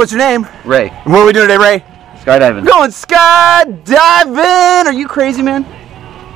what's your name? Ray. And what are we doing today, Ray? Skydiving. Going skydiving! Are you crazy, man?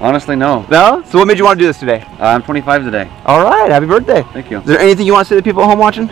Honestly, no. No? So what made you want to do this today? Uh, I'm 25 today. All right, happy birthday. Thank you. Is there anything you want to say to the people at home watching?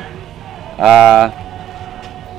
Uh,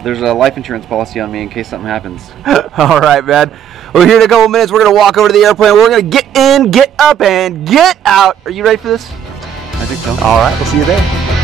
there's a life insurance policy on me in case something happens. All right, man. We're here in a couple minutes. We're going to walk over to the airplane. We're going to get in, get up, and get out. Are you ready for this? I think so. All right, we'll see you there.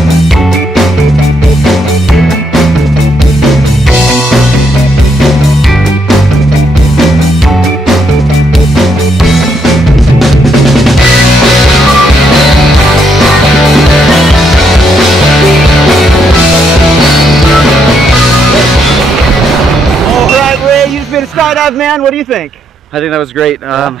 Skydive, man. What do you think? I think that was great. Um,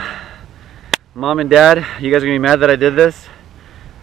Mom and Dad, you guys are gonna be mad that I did this.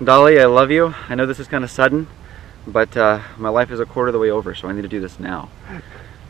Dolly, I love you. I know this is kind of sudden, but uh, my life is a quarter of the way over, so I need to do this now.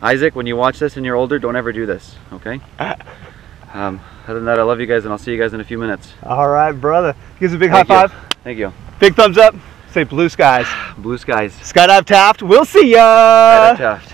Isaac, when you watch this and you're older, don't ever do this, okay? Um, other than that, I love you guys, and I'll see you guys in a few minutes. All right, brother. Give us a big Thank high you. five. Thank you. Big thumbs up. Say blue skies. Blue skies. Skydive Taft. We'll see ya. Up Taft.